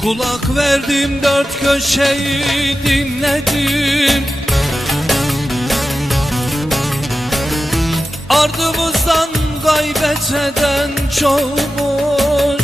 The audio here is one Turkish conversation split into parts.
Hak verdim dört köşeyi dinledim. Ardımızdan gaybet eden çoğumuş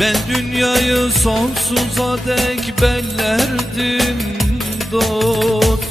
Ben dünyayı sonsuza dek bellerdim dost.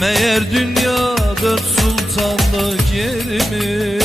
Meğer dünya dört sultanlık yerimi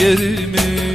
Yerimi.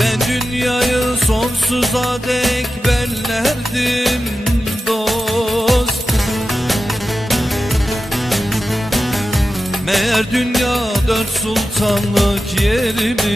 Ben dünyayı sonsuza dek bellerdim dost. Meğer dünya dört sultanlık yerimiz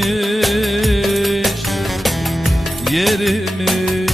Yerimiz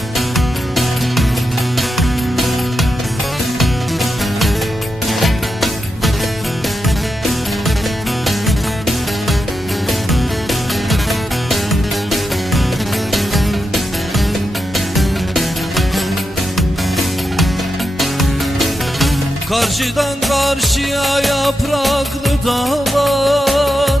Karşıdan karşıya yapraklı dağlar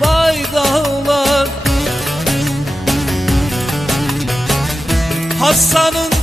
Vay dağlar. Hasan'ın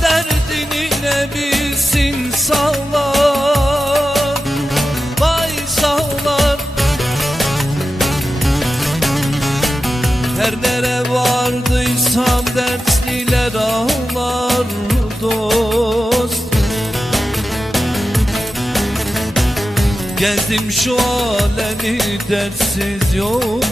Gezdim şu alemi dersiz yolmuş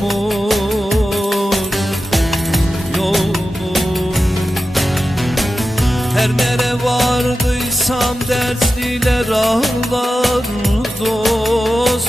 Yolmuş Her nere vardıysam dertliler ağlar dost.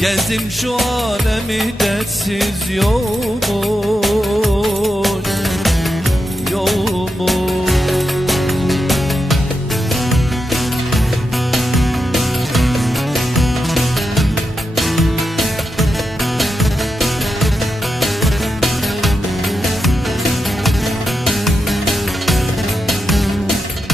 Gezdim şu alemi dersiz yolmuş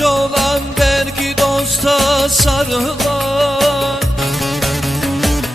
Karaca olan belki dosta sarılan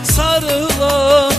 Sarılan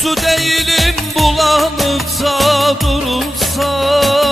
Su değilim bulanıp da durulsam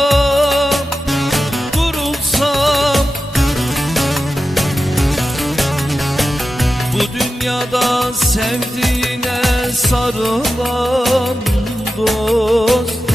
Durulsam Bu dünyada sevdiğine sarılan dost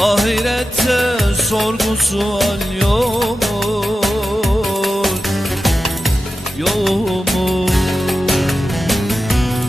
Ahirette sorgu sual yok mu? Yok mu?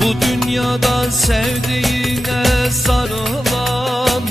Bu dünyada sevdiğine sarılan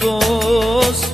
dost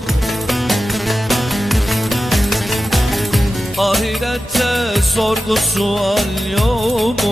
Ahirette sorgu sual yok